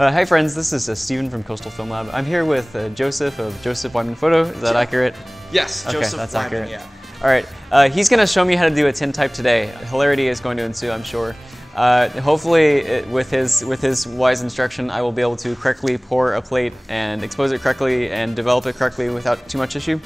Uh, hi friends, this is uh, Steven from Coastal Film Lab. I'm here with uh, Joseph of Joseph Wyman Photo. Is that accurate? Yes, Okay, Joseph that's Wyman, accurate. Yeah. All right, uh, he's going to show me how to do a tintype today. Hilarity is going to ensue, I'm sure. Uh, hopefully, it, with his with his wise instruction, I will be able to correctly pour a plate and expose it correctly and develop it correctly without too much issue.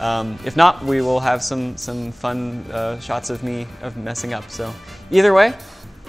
Um, if not, we will have some some fun uh, shots of me of messing up. So, either way,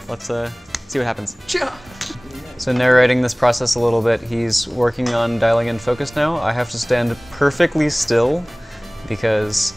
let's uh, see what happens. Yeah. So narrating this process a little bit, he's working on dialing in focus now. I have to stand perfectly still because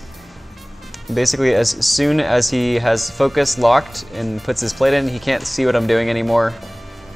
basically as soon as he has focus locked and puts his plate in, he can't see what I'm doing anymore.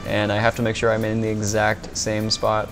And I have to make sure I'm in the exact same spot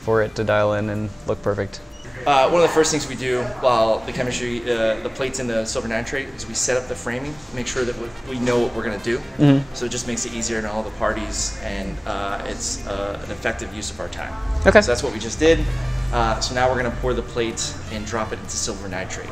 for it to dial in and look perfect. Uh, one of the first things we do while the chemistry, uh, the plates in the silver nitrate, is we set up the framing, make sure that we, we know what we're going to do. Mm-hmm. So it just makes it easier in all the parties, and uh, it's uh, an effective use of our time. Okay. So that's what we just did. Uh, so now we're going to pour the plate and drop it into silver nitrate.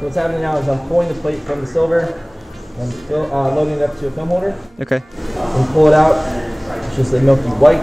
What's happening now is I'm pulling the plate from the silver and fill, uh, loading it up to a film holder. Okay. And pull it out, it's just a milky white.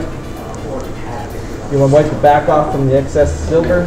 You want to wipe the back off from the excess silver.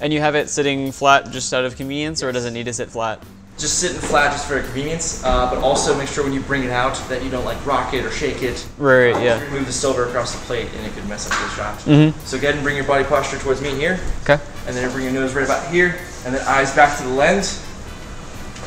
And you have it sitting flat just out of convenience, or does it need to sit flat? Just sitting flat just for convenience, uh, but also make sure when you bring it out that you don't like rock it or shake it. Right, right, yeah. Move the silver across the plate and it could mess up the shot. Mm -hmm. So go ahead and bring your body posture towards me here. Okay. and then bring your nose right about here, and then eyes back to the lens.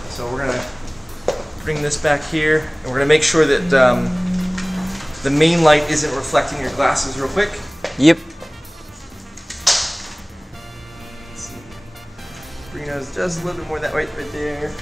So we're gonna bring this back here, and we're gonna make sure that um, the main light isn't reflecting your glasses real quick. Yep. Your just a little bit more that way, right there.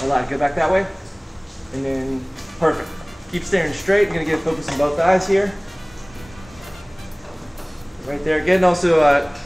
A lot, go back that way. And then, perfect. Keep staring straight, I'm gonna get focus on both eyes here. Right there, again, also uh,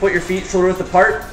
put your feet shoulder width apart.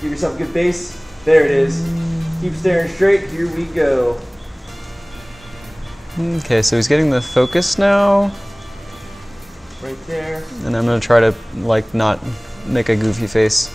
Give yourself a good base. There it is. Keep staring straight, here we go. Okay, so he's getting the focus now. Right there. And I'm gonna try to like not make a goofy face.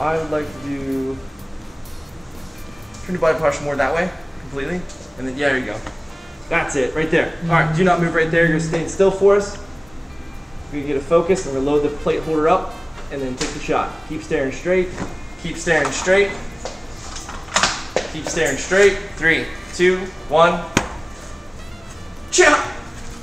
I would like to do, turn your body posture more that way, completely. And then, yeah, there you go. That's it, right there. All right, do not move right there. You're staying still for us. We can get a focus and we load the plate holder up and then take the shot. Keep staring straight. Keep staring straight. Keep staring straight. Three, two, one. Shot!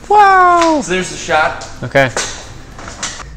Wow! So there's the shot. Okay.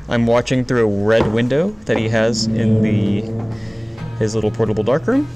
I'm watching through a red window that he has in the his little portable darkroom.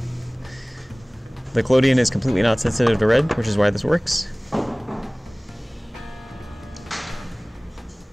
The collodion is completely not sensitive to red, which is why this works.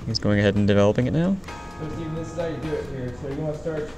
He's going ahead and developing it now. So Steven, this is how you do it here. So you want to start,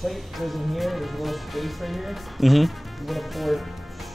plate goes in here, there's a little space right here. Mm-hmm. You want to pour it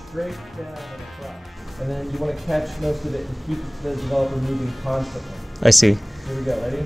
straight down and across. And then you want to catch most of it and keep the developer moving constantly. I see. Here we go, ready?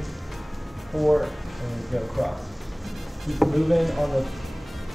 Pour, and go across. Keep moving on the,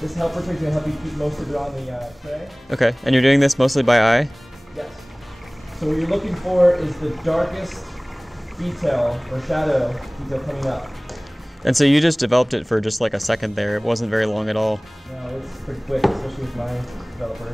this helper trick is going to help you keep most of it on the uh, tray. Okay, and you're doing this mostly by eye? Yes. So what you're looking for is the darkest detail or shadow detail coming up. And so you just developed it for just like a second there. It wasn't very long at all. Now it's pretty quick, especially with my developer.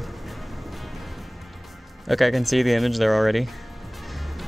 Okay, I can see the image there already.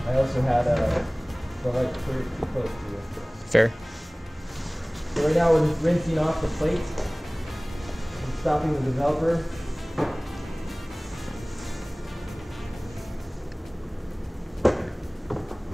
I also had uh, the light pretty close to it. Fair. So right now we're just rinsing off the plate and stopping the developer.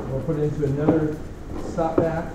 We'll put it into another stop bath.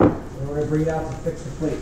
And we're gonna bring it out to fix the plate.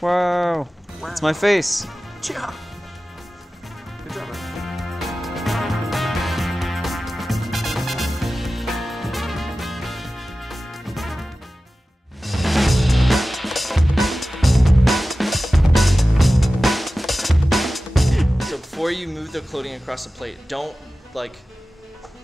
Wow. It's my face. Yeah. Good job, man. So before you move the collodion across the plate, don't like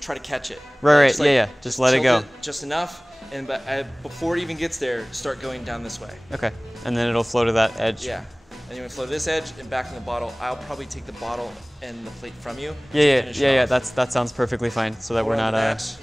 try to catch it. Right, right, Just, yeah, yeah, just let it go. just enough, and but uh, before it even gets there, start going down this way. Okay. And then it'll flow to that edge. Yeah. And you want to flow to this edge and back in the bottle. I'll probably take the bottle and the plate from you. Yeah, yeah, yeah, yeah. That's that sounds perfectly fine. So that we're not uh that. So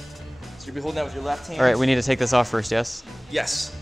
you'll be holding that with your left hand. All right, we need to take this off first, yes? Yes.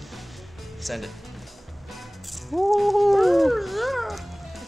Send it.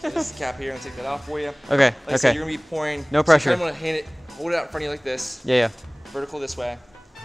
this cap here, I'm take that off for you. Okay, Like okay. you're gonna be pouring. No pressure. Of want to hand it, hold it out in front of you like this, Yeah, yeah. vertical this way.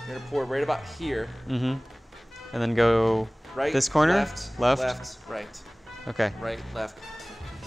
You're gonna pour right about here, Mm-hmm. And then go, right. This corner? left, Left? left, right, okay. right, left,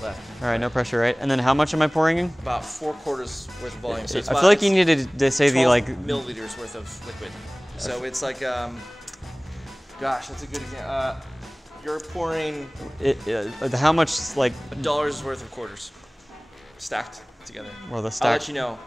left. All right, no pressure, right? And then how much am I pouring in? About four quarters worth of volume. So I feel like you needed to say the like, milliliters worth of liquid. So it's like, um, gosh, that's a good example. Uh, you're pouring it, uh, how much like, a dollar's worth of quarters stacked together. well the stack. I'll let you know.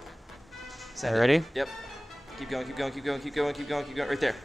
Send ready? Yep. Keep going, keep going, keep going, keep going, keep going, keep going. Right there.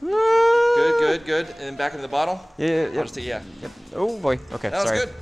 Good, good, good. And then back into the bottle. Yeah, yeah, yeah. take, yeah. Oh boy. Okay, That was sorry. good.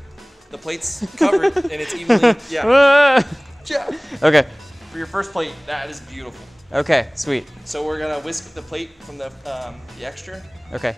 The plate's covered and it's evenly, yeah. Ah! yeah. okay. For your first plate, that is beautiful. Okay. Sweet. So we're gonna whisk the plate from the, um, the extra. Okay.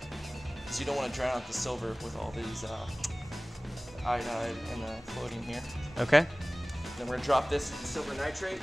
So you don't want to drown out the silver with all these uh, iodide and uh, floating here. Okay. Then we're gonna drop this silver nitrate.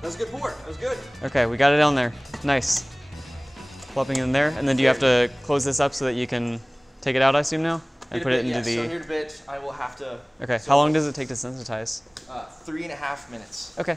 That was a good pour. That was good. Okay. We got it on there. Nice. Plopping in there, and then do you have to close this up so that you can take it out? I assume now, and to put it bit, into yes. the. So here to bit, I will have to. Okay. so How long does it take to sensitize? Uh, three and a half minutes. Okay.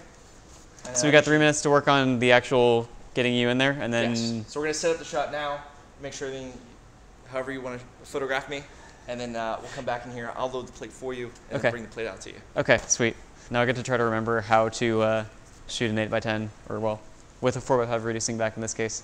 And So we got three minutes to work on the actual getting you in there, and then Yes. So we're gonna set up the shot now. Make sure everything, however you want to photograph me, and then uh, we'll come back in here. I'll load the plate for you and Okay. bring the plate out to you. okay, sweet. Now I get to try to remember how to uh, shoot an eight x ten, or well, with a four x five reducing back in this case.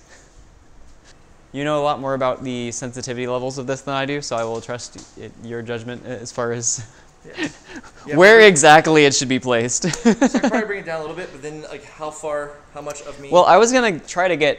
You know a lot more about the sensitivity levels of this than I do, so I will trust it, your judgment as far as Yeah, where but- exactly it should be placed. So I can probably bring it down a little bit, but then like how far, how much of me? well, I was gonna try to get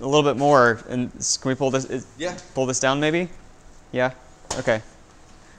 a little bit more, and can we pull this? yeah. pull this down maybe? Yeah? Okay.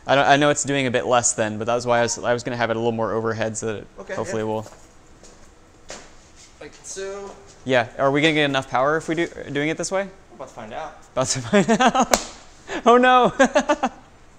I, don't, I know it's doing a bit less then, but that was why I was, I was going to have it a little more overhead so that it Okay, hopefully yeah. will. Like so. Yeah, are we going to get enough power if we do doing it this way? We're about to find out. About to find out. oh no.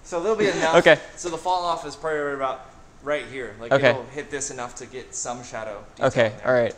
So there'll be enough. Okay. So the fall off is probably right about right here. Like Okay. it'll hit this enough to get some shadow. detail okay, all right.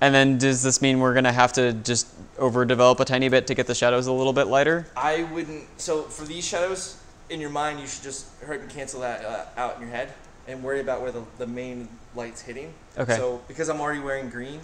And then does this mean we're going to have to just overdevelop a tiny bit to get the shadows a little bit lighter? I wouldn't. So for these shadows, in your mind, you should just hurt and cancel that uh, out in your head and worry about where the, the main light's hitting. Okay. So because I'm already wearing green,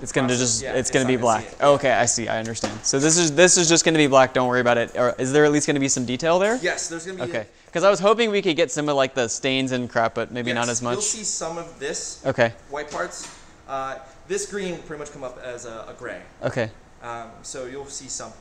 It's going to process- just yeah, it's it's going to not be gonna black. Oh, okay, I see. I understand. So this is this is just going to be black. Don't worry about it. Or is there at least going to be some detail there? yes, there's gonna be. Okay. Cuz I was hoping we could get some of like the stains and crap, but maybe not as much. You'll see some of this Okay. white parts. Uh, this green will pretty much come up as a, a gray. Okay. Um, so you'll see some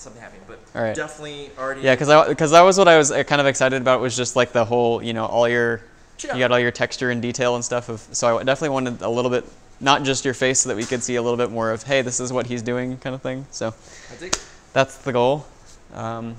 something happening, but All right. definitely already. Yeah, because because that was what I was uh, kind of excited about was just like the whole you know all your Yeah. you got all your texture and detail and stuff of so I definitely wanted a little bit not just your face so that we could see a little bit more of hey this is what he's doing kind of thing. So I think. that's the goal. Um,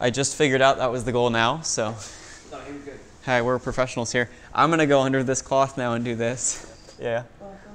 I just figured out that was the goal now. So No, you're good. hi, we're professionals here. I'm gonna go under this cloth now and do this. Yeah.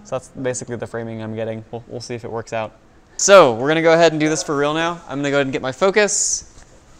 So that's basically the framing I'm getting. We'll, we'll see if it works out. So we're gonna go ahead and do this for real now. I'm gonna go ahead and get my focus.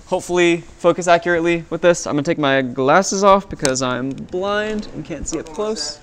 Hopefully focus accurately with this. I'm gonna take my glasses off because I'm blind and can't see up close.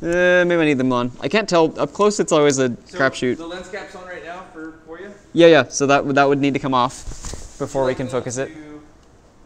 Uh, maybe I need them on. I can't tell up close. It's always a So crapshoot. The lens cap's on right now for for you. Yeah, yeah. So that would- that would need to come off before we can focus it.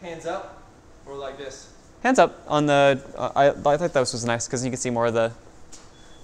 Hands up, or like this. Hands up on the. Uh, I I thought this was nice because you can see more of the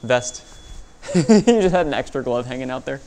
vest. you just had an extra glove hanging out there.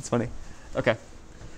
That's funny. Okay.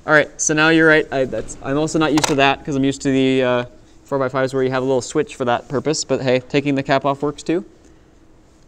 All right. So now you're right. I. I'm also not used to that because I'm used to the uh, four x fives where you have a little switch for that purpose. But hey, taking the cap off works too.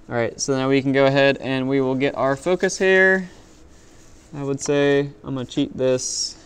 All right. So now we can go ahead and we will get our focus here. I would say I'm gonna cheat this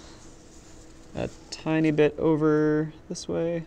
a tiny bit over this way.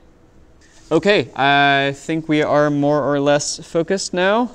Okay, I think we are more or less focused now.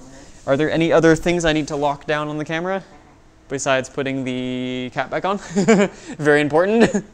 Are there any other things I need to lock down on the camera besides putting the cap back on? Very important.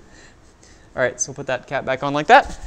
All right, so we'll put that cap back on like that.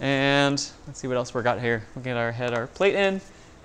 And let's see what else we got here. We'll get our head, our plate in,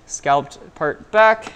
scalped part back.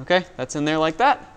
Okay, that's in there like that.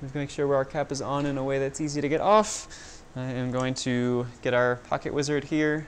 Let's make sure our cap is on in a way that's easy to get off. I am going to get our pocket wizard here,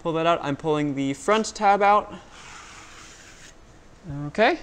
pull that out. I'm pulling the front tab out Okay.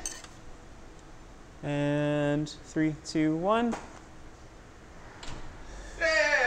And three, two, one.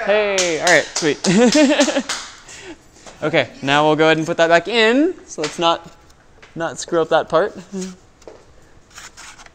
Hey, all right, sweet. okay, now we'll go ahead and put that back in. So let's not not screw up that part. All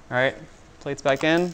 right, plates back in.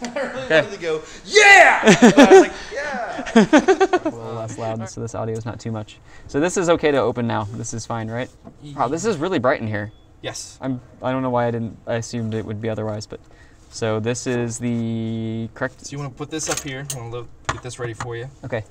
I really Okay. wanted to go, yeah! But I was like, yeah! Less loud, so this audio is not too much. So this is okay to open now. This is fine, right? Wow, this is really bright in here. Yes. I'm. I don't know why I didn't. I assumed it would be otherwise, but. So this is the correct. So you want to put this up here. I want to get this ready for you. Okay.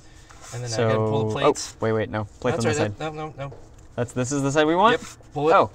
And then I So. gotta pull the plates. Oh, wait, wait, no. That's on this right. side. that- No, no, no. That's this is the side we want. Yep. Pull it. Oh,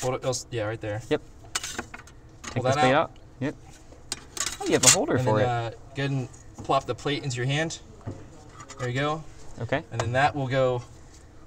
Pull it. else- Yeah, right there. Yep. take Pull this that plate out. out. Yep. Oh, you have a holder And for then it. uh, go ahead and plop the plate into your hand. There you go. Okay. And then that will go.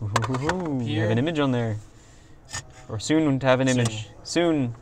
Ooh, you have an image on there. Or soon to have an Soon. image. Soon.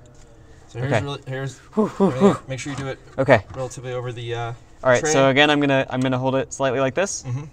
So here's Okay. really, here's. Whew, whew, everything. whew. Make sure you do it Okay. relatively over the. Uh, All right. Tray. So again, I'm gonna I'm gonna hold it slightly like this. mhm.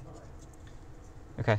Okay.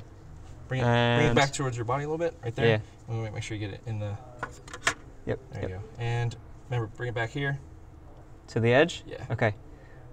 Bring it, bring it back towards your body a little bit, right there. Yeah. And make- sure you get it in the. Yep. There yep. you go. And remember, bring it back here. To the edge. Yeah. Okay.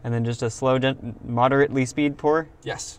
And then just a slow, moderately speed pour. Yes.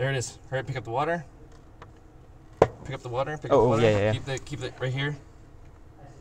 There it is. All right, pick up the water. Pick up the water. Pick up Oh, the water. yeah, yeah. Keep the keep it right here.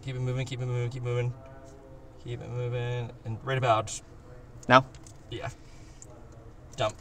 Keep it moving. Keep it moving. Keep moving. Keep it moving. And right about. Now. Yeah. Dump.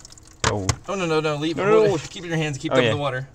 Oh. Oh no no no! Leave No, it. no, no. Keep it in your hands. Keep Oh, dumping yeah. the water.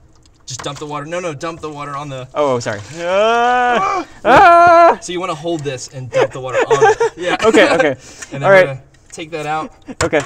Just dump the water. No no, dump the water on the. Oh, sorry. Ah! Ah! So you want to hold this and dump the water on it. Yeah. Okay. Okay. And then All right. Take that out. Okay.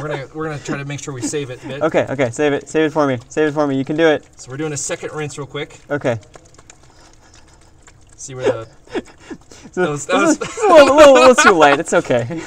We're gonna we're gonna try to make sure we save it a bit. Okay. Okay. Save it. Save it for me. Save it for me. You can do it. So we're doing a second rinse real quick. Okay. See where the. So That was- that was- is a little, little, little too light. It's okay.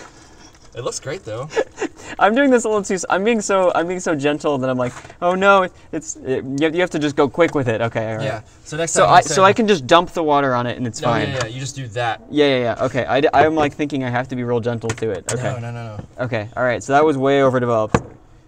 It looks great though. I'm doing this a little too. I'm being so. I'm being so gentle that I'm like, oh no, it's. It, you, have, to just go quick with it. Okay. All right. Yeah. So next So time. I instead so I can just dump the water on it and it's No, fine. yeah, yeah. You just do that. Yeah, yeah, yeah. Okay. I, am like thinking I have to be real gentle to it. Okay. No, no, no, no. Okay. All right. So that was way overdeveloped.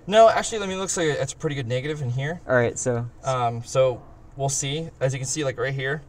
No, actually, I mean, it looks like it's a pretty good negative in here. All right. So Um, so we'll see. As you can see, like right here,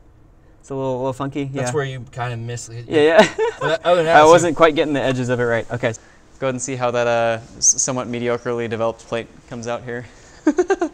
it's a little, little funky. that's where you kind of miss. yeah, yeah. Other than that, I so- wasn't quite getting the edges of it right. Okay. Go ahead and see how that uh, somewhat mediocrely developed plate comes out here.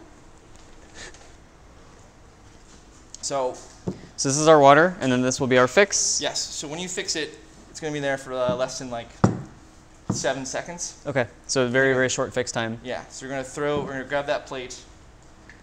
So So this is our water, and then this will be our fix. yes. So when you fix it, it's gonna be there for uh, less than like seven seconds. Okay. So very, very short fix time. Yeah. So you're gonna throw. We're gonna grab that plate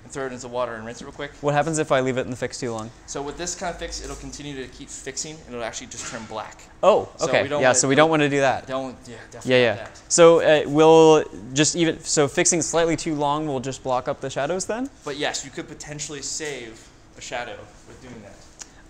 throw it into water and rinse it real quick. What happens if I leave it in the fix too long? So with this kind of fix, it'll continue to keep fixing, and it'll actually just turn black. Oh, okay. don't yeah, so we don't want to do that. Don't. Yeah. Definitely Yeah, yeah. that. So uh, we'll just even so fixing slightly too long will just block up the shadows then. But yes, you could potentially save a shadow with doing that.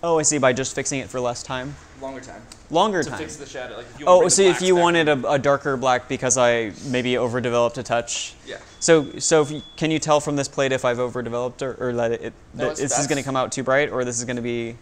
Oh, I see. By just fixing it for less time, Longer time. longer To time. fix the shadow. Like if you Oh, so if you wanted a, a darker black because I maybe overdeveloped a touch. Yeah. So so if you, can you tell from this plate if I've overdeveloped or, or let it, it No, that this is going to come out too bright or this is going to be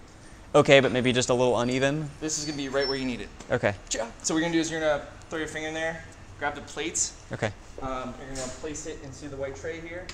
okay, but maybe just a little uneven. This is gonna be right where you need it. Okay. So what you're gonna do is you're gonna throw your finger in there, grab the plates. Okay. Um, you're gonna place it into the white tray here.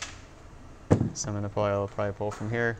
So I'm going to pull. I'll probably pull from here.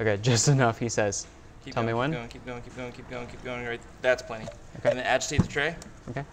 Okay, just enough. He says. Keep Tell going, me when. Keep going, keep going, keep going, keep going, keep going. Right, that's plenty. Okay. And then agitate the tray. Okay.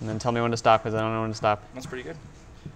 And then tell me when to stop because I don't know when to stop. That's pretty good.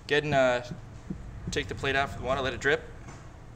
Go ahead and uh, take the plate out for the water, let it drip,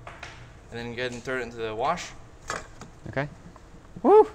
and then go ahead and throw it into the wash. Okay. Woo!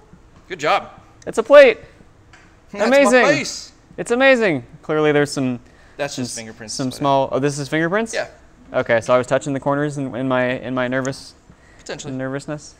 Good job. It's a plate. That's my Amazing. It's amazing. Clearly, there's some That's some, just fingerprints. some small. Oh, this is fingerprints. Yeah, Okay, so I was touching the corners in, in my in my nervous potentially. nervousness.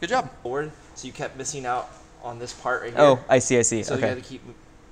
Good job. Forward. So you kept missing out on this part right oh, here. Oh, I see. I see. So you okay. got to keep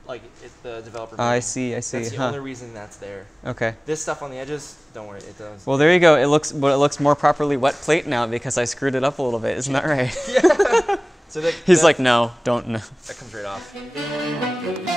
like it, the developer. Ah, I see. I see. That's the huh. only reason that's there. Okay. This stuff on the edges, don't worry, it does. Well, there you go. It looks, but it looks more properly wet plate now because I screwed it up a little bit. Isn't that right? yeah. so that, He's like, no, don't. No. that comes right off.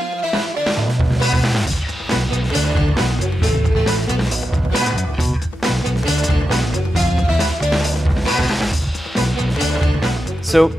So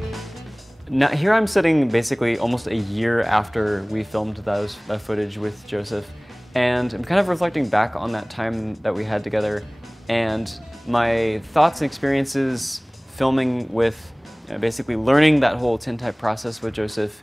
now here I'm sitting basically almost a year after we filmed those that footage with Joseph, and I'm kind of reflecting back on that time that we had together, and my thoughts and experiences filming with you know, basically learning that whole tintype process with Joseph.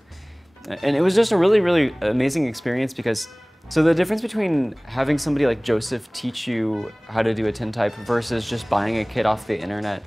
And it was just a really, really amazing experience because so the difference between having somebody like Joseph teach you how to do a tintype versus just buying a kit off the internet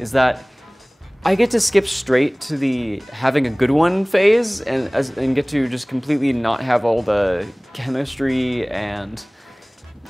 is that I get to skip straight to the having a good one phase and, as, and get to just completely not have all the chemistry and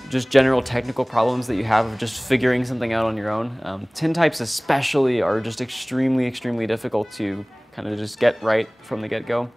just general technical problems that you have of just figuring something out on your own. Um, tintypes especially are just extremely, extremely difficult to kind of just get right from the get-go.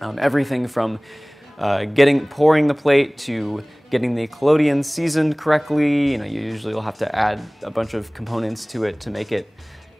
Um, everything from uh, getting pouring the plate to getting the collodion seasoned correctly. You know, you usually will have to add a bunch of components to it to make it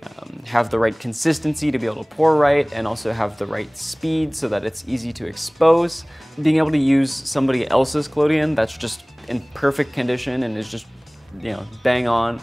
um, have the right consistency to be able to pour right and also have the right speed so that it's easy to expose. Being able to use somebody else's collodion that's just in perfect condition and is just, you know, bang on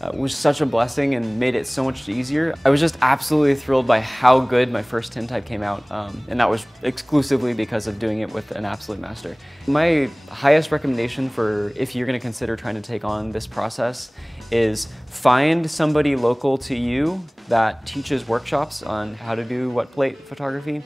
uh, was such a blessing and made it so much easier. I was just absolutely thrilled by how good my first tintype came out, um, and that was exclusively because of doing it with an absolute master. My highest recommendation for if you're gonna consider trying to take on this process is find somebody local to you that teaches workshops on how to do wet plate photography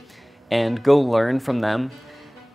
and go learn from them.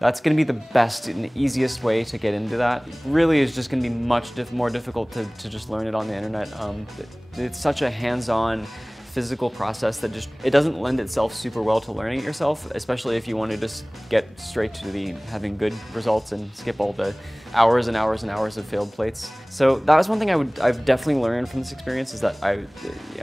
That's going to be the best and easiest way to get into that. Really is just going to be much diff more difficult to, to just learn it on the internet. Um, it, it's such a hands-on physical process that just, it doesn't lend itself super well to learning it yourself, especially if you want to just get straight to the having good results and skip all the hours and hours and hours of failed plates. So that was one thing I would, I've definitely learned from this experience is that I,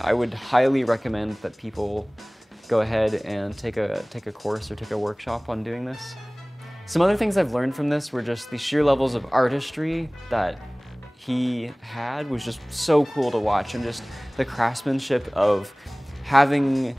I would highly recommend that people go ahead and take a, take a course or take a workshop on doing this. Some other things I've learned from this were just the sheer levels of artistry that he had was just so cool to watch and just the craftsmanship of having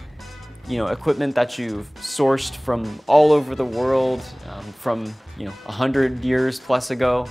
you know equipment that you've sourced from all over the world um, from you know 100 years plus ago.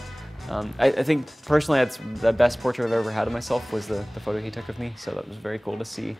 Um, I, I, think personally that's the best portrait I've ever had of myself was the, the photo he took of me so that was very cool to see.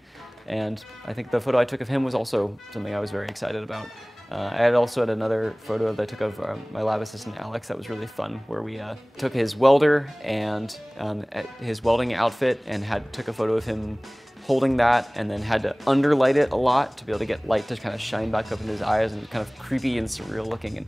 And I think the photo I took of him was also something I was very excited about uh, I had also had another photo that I took of um, my lab assistant Alex that was really fun, where we uh, took his welder and um, his welding outfit and had took a photo of him holding that and then had to underlight it a lot to be able to get light to kind of shine back up in his eyes and kind of creepy and surreal looking and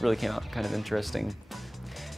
really came out kind of interesting.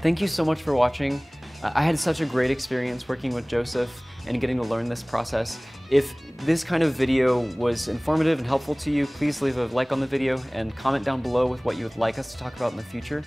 Thank you so much for watching. I had such a great experience working with Joseph and getting to learn this process. If this kind of video was informative and helpful to you, please leave a like on the video and comment down below with what you would like us to talk about in the future.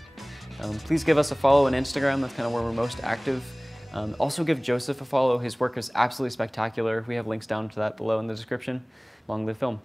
Um, please give us a follow on Instagram, that's kind of where we're most active. Um, also give Joseph a follow, his work is absolutely spectacular. We have links down to that below in the description. Long live film.